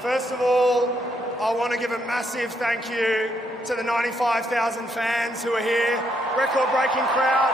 First of all, I want to give a massive thank you to the 95,000 fans who are here. Record breaking crowd.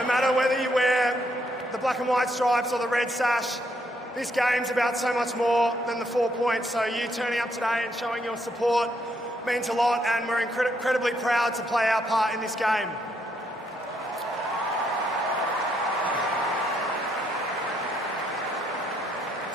No matter whether you wear the black and white stripes or the red sash, this game's about so much more than the four points. So you turning up today and showing your support means a lot, and we're incred- incredibly proud to play our part in this game.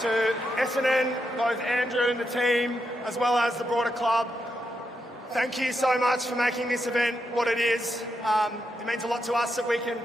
To Essendon, both Andrew and the team, as well as the broader club, thank you so much for making this event what it is. Um, it means a lot to us that we can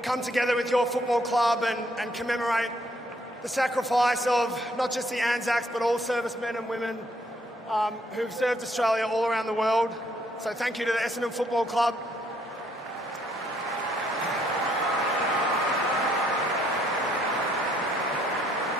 come together with your football club and, and commemorate the sacrifice of not just the Anzacs but all servicemen and women um, who've served Australia all around the world. So thank you to the Essendon Football Club.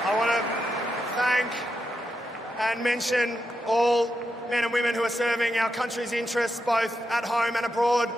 I want to and mention all men and women who are serving our country's interests both at home and abroad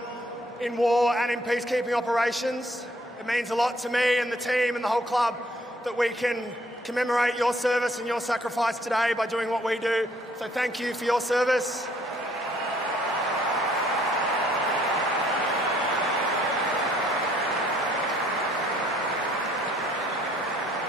in war and in peacekeeping operations. It means a lot to me and the team and the whole club that we can commemorate your service and your sacrifice today by doing what we do. So thank you for your service.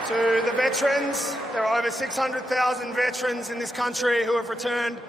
To the veterans, there are over 600,000 veterans in this country who have returned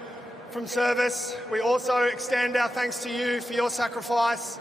from service. We also extend our thanks to you for your sacrifice,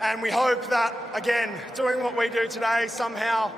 and we hope that, again, doing what we do today somehow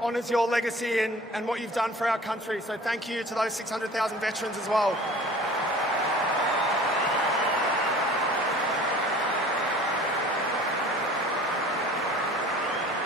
honours your legacy and, and what you've done for our country. So thank you to those 600,000 veterans as well.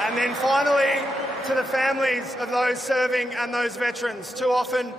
And then finally, to the families of those serving and those veterans. Too often,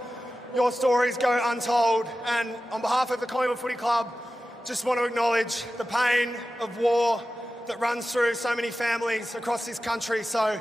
your stories go untold. And on behalf of the Collingwood Footy Club, just want to acknowledge the pain of war that runs through so many families across this country. So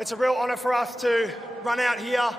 it's a real honour for us to run out here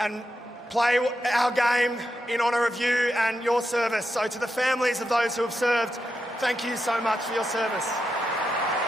and play our game in honour of you and your service. So to the families of those who have served, thank you so much for your service.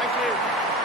Thank you.